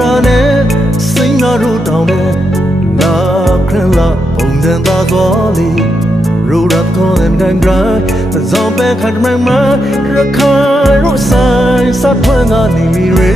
လာရူတောင်းတဲ့လာခရလာပုံစံသားသွားလေရူရတ်ကောန်ကန်ဂရိုင်းဇောင်းပဲခတ်မမရခိုင်ရဆိုင်စတ်ဖွင့်ကနေမီရေ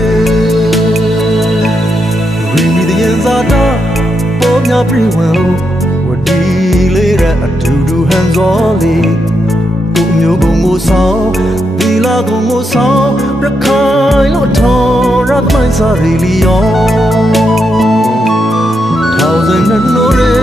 ရီမီတဲ့ရင်စားတာပေါ်များပြေဝင်လို့ဝဒီလေးတဲ့အတူတူဟန်စောလေးကိုမျိုးကိုငိုဆောင်ဒီ လာကိုငိုဆောင်ရခိုင်လို့ထော်ရတ်မိုင်းစားရီလီယော thousand and no re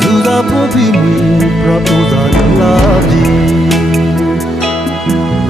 zuza popi mi proposa la di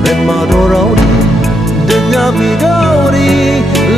re ma do ra ri de nya mi ga ri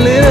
le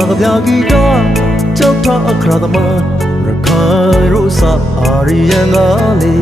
ri se lo lo mi chen ta zo mi re ma do ra ri de nya mi ga ri le ri se lo lo mi chen ta zo mi lo ma ga gi ta chau tha akra da ma ခိုင်ရိုးစာအာရီယန်ကလေ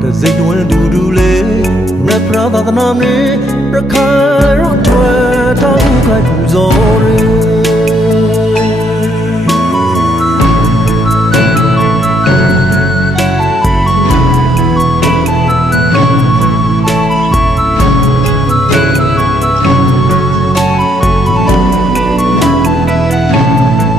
တစိတ်တွင်ဒူဒူလေးရပရာသာသနာမီရခိုင်ရိုးထွဲတောင်းခိုင်ပူဇော်ရေတောင်း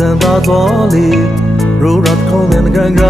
လာပုံစံသားသွားလေရိုရတ်ခေါင်းနဲ့ကန်က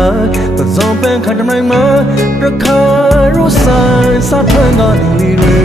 ပဇွန်ပန်ခတ်မိုင်းမှာရခါရိုဆိုင်စတ်ဖန်ကနေလေ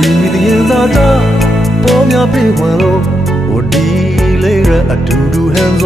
ရီမီတဲ့ရင်သာတာပေါ်များပြေဝင်လို့ဟိုဒီလေးရအတူတူဟန်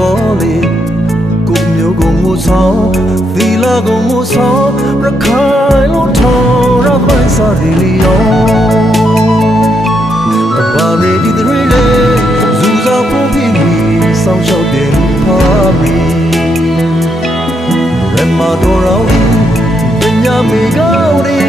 ညာမေကောင်းဒီ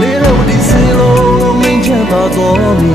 လေရောဒီစီလုံးမင်းချမ်းသာတော်မီ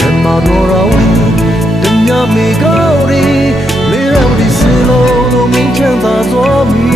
ရမတော်ရောင်းပညာမေကောင်းဒီလေရောဒီစီလုံးမင်းချမ်းသာတော်မီ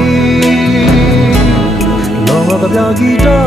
လောကပြဂီတာ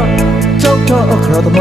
ကြောက်တာအခရသမ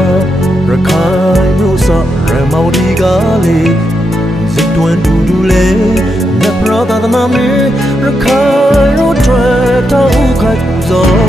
ရခိုင်မျိုးစရမော်ဒီကလေးစစ်တွင်ဒူဒူလေးနပရသာသနာမီရခိုင်ရိုးထွဲတောက်ခိုက်ဇော်ရဲရခိုင်လာတော်ရိုးခိုက်ဇော်